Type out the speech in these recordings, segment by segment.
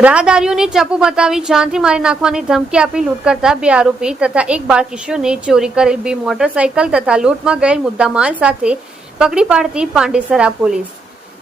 રાહદારીઓને ચાપુ બતાવી જાનથી મારી નાખવાની ધમકી આપી લૂંટ કરતા બે આરોપી તથા એક બાળકિશોરને ચોરી કરેલ બે મોટરસાયકલ તથા લૂંટમાં ગયેલ મુદ્દામાલ સાથે પકડી પાડતી પાંડેસરા પોલીસ.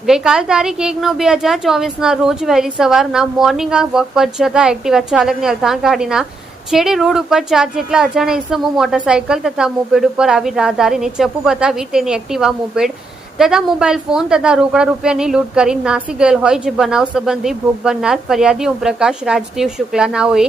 ગઈકાલ તારીખ એક નવ બે હજાર ચોવીસના રોજ વહેલી સવારના મોર્નિંગ વોક પર જતા એક્ટિવા ચાલકને અલથાણ ગાડીના છેડે રોડ ઉપર ચાર જેટલા અજાણ્યા ઇસમો મોટરસાયકલ તથા મોપેડ ઉપર આવી રાહદારીને ચપ્પુ બતાવી તેની એક્ટિવા મોપેડ તથા મોબાઈલ ફોન તથા રોકડા રૂપિયાની લૂંટ કરી નાસી ગયેલ હોય જે બનાવ સંબંધી ભોગ બનનાર ફરિયાદી ઓમપ્રકાશ રાજદેવ શુક્લાનાઓએ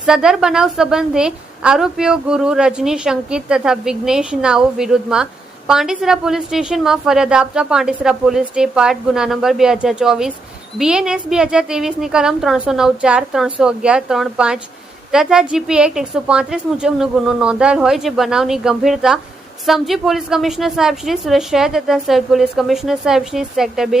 સદર બનાવ સંબંધે આરોપીઓ ગુરુ રજનીશ અંકિત તથા વિઘ્નેશ નાઓ વિરુદ્ધમાં પાંડેસરા પોલીસ સ્ટેશનમાં ફરિયાદ આપતા પાંડેસરા પોલીસ સ્ટે પાર્ટ ગુના નંબર બે હજાર ચોવીસ, બીએનએસ બે હજારની કલમ ત્રણસો નવ ચાર, ત્રણસો અગિયાર, ત્રણ પાંચ તથા જીપી એક્ટ એકસો પાંત્રીસ મુજબનો ગુનો નોંધાયેલ હોય જે બનાવની ગંભીરતા સમજી પોલીસ કમિશનર સાહેબ શ્રી શહેર તથા સહિત પોલીસ કમિશનર સાહેબ શ્રી સેક્ટર બે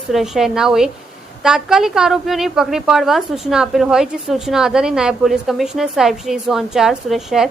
સુરેશ શહેર નાઓએ તાત્કાલિક આરોપીઓને પકડી પાડવા સૂચના આપેલ હોય જે સૂચના આધારે નાયબ પોલીસ કમિશનર સાહેબ શ્રી ઝોન ચાર સુરેશ શહેર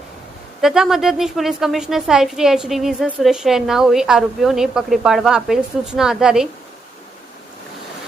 તથા મદદનીશ પોલીસ કમિશનર સાહેબ શ્રી એચ ડિવિઝન સુરેશ શહેર નાઓએ આરોપીઓને પકડી પાડવા આપેલ સૂચના આધારે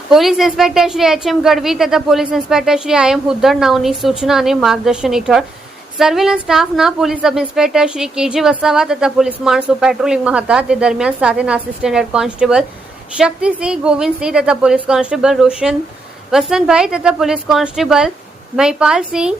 police inspector Shri H M Gadhvi તથા police inspector Shri I M Huddad નાઓની સૂચના અને માર્ગદર્શન હેઠળ સર્વેલન્સ સ્ટાફના police sub inspector Shri K G Vasava તથા પોલીસ માણસો પેટ્રોલિંગમાં હતા. તે દરમિયાન સાથેના assistant head constable Shaktisinh Govindsinh તથા પોલીસ કોન્સ્ટેબલ રોશન વસંતભાઈ તથા પોલીસ કોન્સ્ટેબલ મહિપાલસિંહ,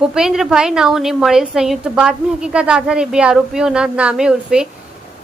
ભૂપેન્દ્રભાઈ નાઓને મળેલ સંયુક્ત બાતમી હકીકત આધારે બે આરોપીઓના નામે ઉર્ફે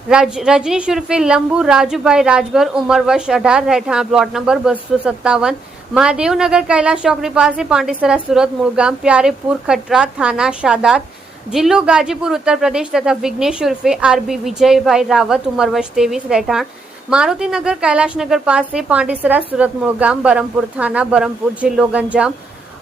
રાજ- રજનીશ ઉર્ફે લંબુ રાજુભાઈ રાજભર ઉંમર વર્ષ અઢાર, રહેઠાણ પ્લોટ નંબર બસો સત્તાવન મહાદેવનગર કૈલાસ ચોકડી પાસે પાંડેસરા સુરત મૂળગામ પ્યારેપુર ખટરા થાના શાદાત જિલ્લો ગાજીપુર ઉત્તર પ્રદેશ તથા વિઘ્નેશ ઉર્ફે આરબી વિજયભાઈ રાવત ઉંમર વર્ષ ત્રેવીસ રહેઠાણ મારુતિનગર કૈલાશનગર પાસે પાંડેસરા સુરત મૂળગામ બરમપુર થાના બરમપુર જિલ્લો ગંજામ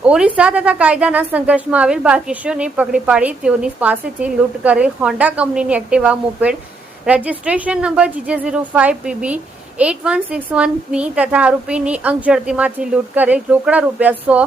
ઓરિસ્સા તથા કાયદાના સંઘર્ષમાં આવેલ બાકીશોને પકડી પાડી તેઓની પાસેથી લૂંટ કરેલ હોન્ડા કંપનીની Activa moped registration number G J zero five P B eight one six વનની તથા આરોપીની અંક ઝડતીમાંથી લૂંટ કરેલ રોકડા રૂપિયા સો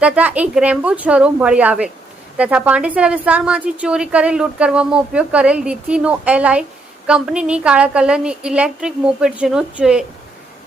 તથા એક રેમ્બો છરો મળી આવેલ તથા પાંડેસરા વિસ્તારમાંથી ચોરી કરેલ લૂંટ કરવામાં ઉપયોગ કરેલ લીથીનો એલઆઈ કંપનીની કાળા કલરની ઇલેક્ટ્રિક મોપેડ જેનો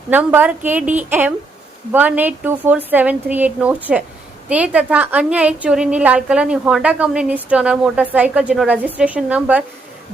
number K D M one eight two four seven three એટનો છે. તે તથા અન્ય એક ચોરીની લાલ કલરની હોન્ડા કંપનીની સ્ટર્નર મોટરસાયકલ જેનો registration number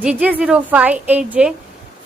G J zero five eight J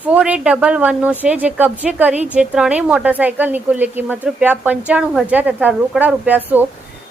four eight double વનનો છે જે કબજે કરી જે ત્રણેય મોટરસાયકલની કુલ્લે કિંમત રૂપિયા પંચાણું હજાર તથા રોકડા રૂપિયા સો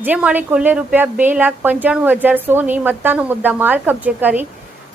જે મળી કુલ્લે રૂપિયા બે લાખ પંચાણું હજાર સોની મત્તાનો મુદ્દા માલ કબજે કરી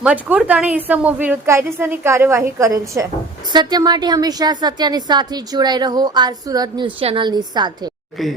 મજકૂર ત્રણેય ઇસમો વિરુદ્ધ કાયદેસરની કાર્યવાહી કરેલ છે. સત્ય માટે હંમેશા સત્યની સાથે જોડાઈ રહો આર સુરત ન્યૂઝ ચેનલની સાથે. કઈ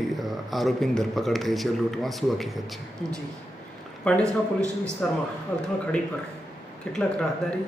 આરોપીની ધરપકડ થઈ છે લૂંટમાં? શું હકીકત છે? જી. પાંડેસરા પોલીસ વિસ્તારમાં અલથણ ખડી પર કેટલાક રાહદારી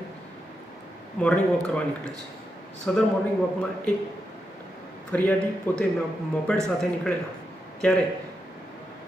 મોર્નિંગ વોક કરવા નીકળે છે. સદર મોર્નિંગ વોકમાં એક ફરિયાદી પોતે મોપેડ સાથે નીકળેલા. ત્યારે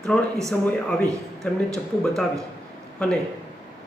ત્રણ ઈસમોએ આવી, તેમને ચપ્પુ બતાવી અને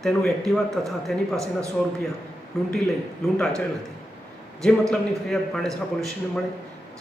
તેનું એક્ટિવા તથા તેની પાસેના સો રૂપિયા લૂંટી લઈ, લૂંટ આચરેલ હતી. જે મતલબની ફરિયાદ પાંડેસરા પોલીસ સ્ટેશને મળે,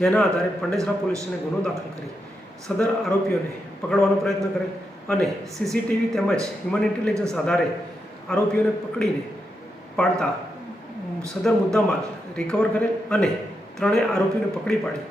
જેના આધારે પાંડેસરા પોલીસ સ્ટેશને ગુનો દાખલ કરી સદર આરોપીઓને પકડવાનો પ્રયત્ન કરેલ અને સીસીટીવી તેમજ હ્યુમન ઇન્ટેલિજન્સ આધારે આરોપીઓને પકડીને પાડતા સદર મુદ્દામાલ રિકવર કરેલ અને ત્રણેય આરોપીઓને પકડી પાડી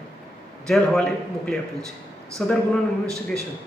જેલ હવાલે મોકલી આપેલ છે. સદર ગુનાનું investigation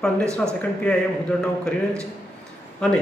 Pandesara second P I M હુદરનાઓ કરી રહેલ છે અને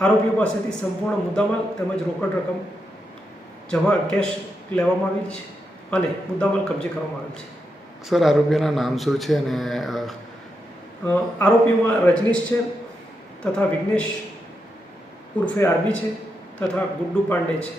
આરોપીઓ પાસેથી સંપૂર્ણ મુદ્દામાલ તેમજ રોકડ રકમ જમા કેશ લેવામાં આવી છે અને મુદ્દામાલ કબજે કરવામાં આવેલ છે. સર આરોપીઓના નામ શું છે અને આરોપીઓમાં રજનીશ છે તથા વિઘ્નેશ ઉર્ફે આરબી છે તથા ગુડ્ડુ પાંડે છે.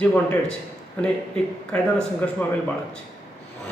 જે વોન્ટેડ છે. અને એક કાયદાના સંઘર્ષમાં આવેલ બાળક છે.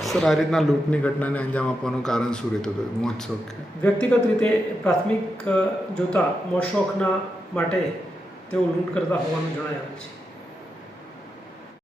સર આ રીતના લૂંટની ઘટનાને અંજામ આપવાનું કારણ શું રહેતું હતું? કે? વ્યક્તિગત રીતે પ્રાથમિક જોતા મોજ શોખના માટે તેઓ લૂંટ કરતા હોવાનું જણાય આવે છે.